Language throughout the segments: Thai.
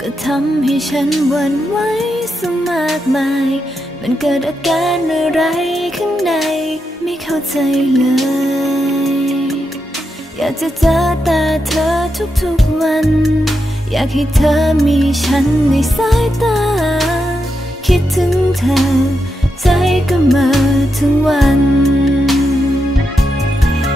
ก็ทำให้ฉันหวั่นไหวสมากมาย มันเกิดอาการอะไรข้างใน ไม่เข้าใจเลย อยากจะเจอตาเธอทุกๆวัน อยากให้เธอมีฉันในสายตา คิดถึงเธอ ใจก็มาถึงวัน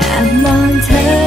แอบมองเธอ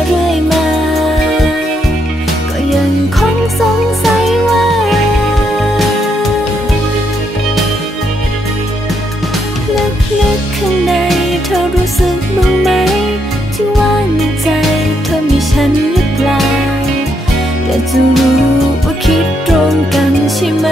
จะรู้ว่าคิดตรงกันใช่ไหม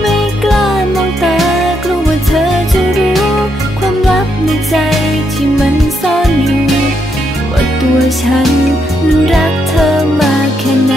ไม่กล้ามองตากลัวว่าเธอจะรู้ ความลับในใจที่มันซ่อนอยู่ ว่าตัวฉันนั้นรักเธอมากแค่ไหน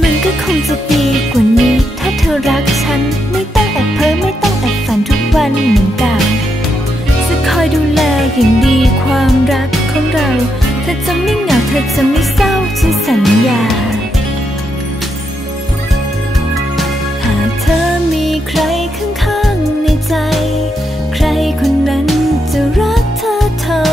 มันก็คงจะดีกว่านี้ ถ้าเธอรักฉันไม่ต้องแอบเพ้อไม่ต้องแอบฝันทุกวันเหมือนเก่าจะคอยดูแลอย่างดี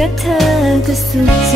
รักเธอก็สุขใจ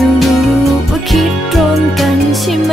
จะรู้ว่าคิดตรงกันใช่ไหม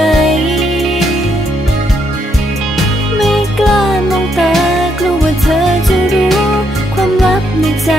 ไม่กล้ามองตากลัวว่าเธอจะรู้ ความลับในใจ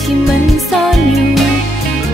ที่มันซ่อนอยู่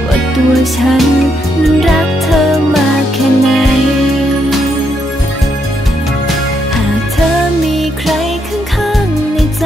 ว่าตัวฉันนั้นรักเธอมากแค่ไหน หากเธอมีใครข้างๆในใจ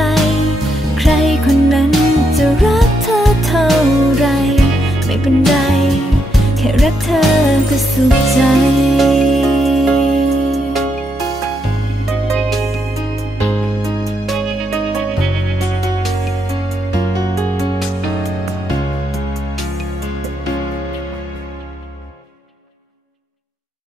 ใครคนนั้นจะรักเธอเท่าไร ไม่เป็นไร เธอก็สุขใจ